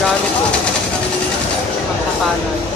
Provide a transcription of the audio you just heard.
gamit ko. Pang.